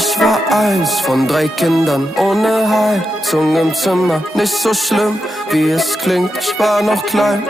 Ich war eins von drei Kindern ohne Heizung im Zimmer. Nicht so schlimm, wie es klingt, ich war noch klein